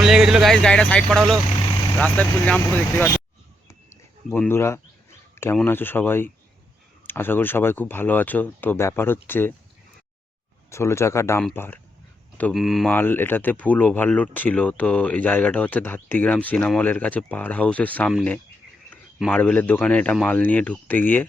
জাম লেগে গেছিল গাইজ গাড়িটা সাইড করা হলো। রাস্তায় ফুল জাম পুরো দেখতে পাচ্ছ। বন্ধুরা, কেমন আছো সবাই? আশা করি সবাই খুব ভালো আছো। তো ব্যাপার হচ্ছে, ষোলো চাকা ডাম্পার। তো মাল এটাতে ফুল ওভারলোড ছিল। তো এই জায়গাটা হচ্ছে ধাত্তিগ্রাম সিনামলের কাছে পার হাউসের সামনে। মার্বেলের দোকানে এটা মাল নিয়ে ঢুকতে গিয়ে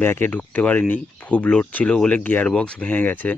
ব্যাকে ঢুকতে পারিনি। খুব লোড ছিল বলে গিয়ার বক্স ভেঙে গেছে।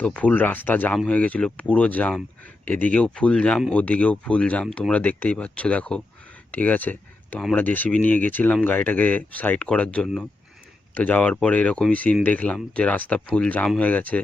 তো ফুল রাস্তা জাম হয়ে গেছিল, পুরো জাম। এদিকেও ফুল জাম, ওদিকেও ফুল জাম। তোমরা দেখতেই পাচ্ছ, দেখো। ঠিক আছে? তো আমরা জেসিবি নিয়ে গেছিলাম গাড়িটাকে সাইড করার জন্য। তো যাওয়ার পরে এরকমই সিন দেখলাম যে রাস্তা ফুল জাম হয়ে গেছে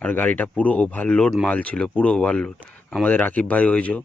আর গাড়িটা পুরো ওভারলোড মাল ছিল পুরো ওভারলোড আমাদের রাকিব ভাই ওই যে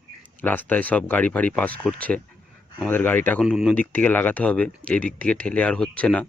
রাস্তায় সব গাড়ি ফাড়ি পাস করছে। আমাদের গাড়িটা এখন অন্য দিক থেকে লাগাতে হবে। এই দিক থেকে ঠেলে আর হচ্ছে না।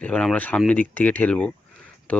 এবার আমরা সামনে দিক থেকে ঠেলবো। তো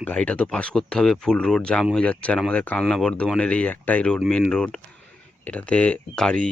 গাড়িটা তো পাস করতে হবে ফুল রোড জাম হয়ে যাচ্ছে। আর আমাদের কালনা বর্ধমানের এই একটাই রোড মেন রোড এটাতে গাড়ি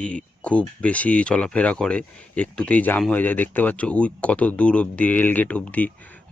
খুব বেশি চলাফেরা করে, একটুতেই জাম হয়ে যায়। দেখতে পাচ্ছ ওই কত দূর অবধি রেলগেট অবধি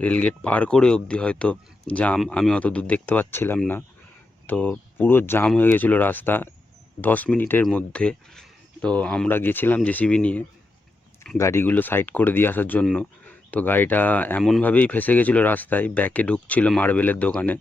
রেলগেট পার করে অবধি হয়তো জাম আমি অত দূর দেখতে পাচ্ছিলাম না। তো পুরো জাম হয়ে গেছিল রাস্তা দশ মিনিটের মধ্যে। তো আমরা গেছিলাম জেসিবি নিয়ে, গাড়িগুলো সাইড করে দিয়ে আসার জন্য। তো গাড়িটা এমনভাবেই ফেসে গেছিল রাস্তায় ব্যাকে ঢুকছিল মার্বেলের দোকানে।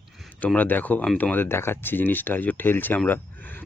তোমরা দেখো, আমি তোমাদের দেখাচ্ছি জিনিসটা যে ঠেলছি আমরা।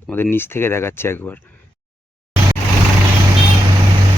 তোমাদের নিচ থেকে দেখাচ্ছি একবার।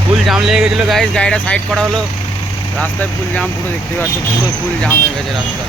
ফুল জাম লেগে গেছিল গাইজ গাড়িটা সাইড করা হলো। রাস্তায় ফুল জাম পুরো দেখতে পাচ্ছ, পুরো ফুল জাম হয়ে গেছে রাস্তা।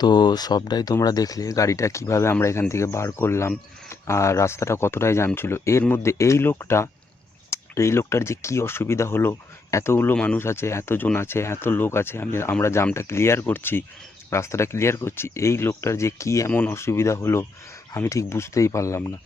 তো সবটাই তোমরা দেখলে, গাড়িটা কীভাবে আমরা এখান থেকে বার করলাম, আর রাস্তাটা কতটাই জাম ছিল। এর মধ্যে এই লোকটা এই লোকটার যে কি অসুবিধা হলো? এতগুলো মানুষ আছে, এতজন আছে, এত লোক আছে, আমি, আমরা জামটা ক্লিয়ার করছি, রাস্তাটা ক্লিয়ার করছি, এই লোকটার যে কি এমন অসুবিধা হলো, আমি ঠিক বুঝতেই পারলাম না।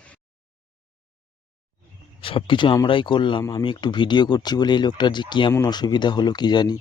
সব কিছু আমরাই করলাম, আমি একটু ভিডিও করছি বলে এই লোকটার যে কি এমন অসুবিধা হলো কি জানি।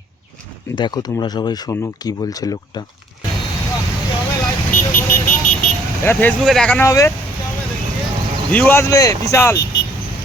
দেখো তোমরা সবাই শোনো কি বলছে লোকটা। এটা ফেসবুকে দেখানো হবে। ভিউ আসবে, বিশাল।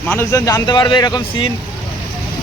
মানুষজন জানতে পারবে এরকম সিন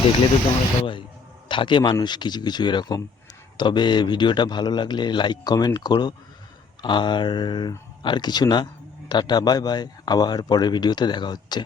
দেখলে তো তোমরা সবাই। থাকে মানুষ কিছু কিছু এরকম। তবে ভিডিওটা ভালো লাগলে লাইক কমেন্ট করো। আর আর কিছু না। টাটা বাই বাই আবার পরের ভিডিওতে দেখা হচ্ছে।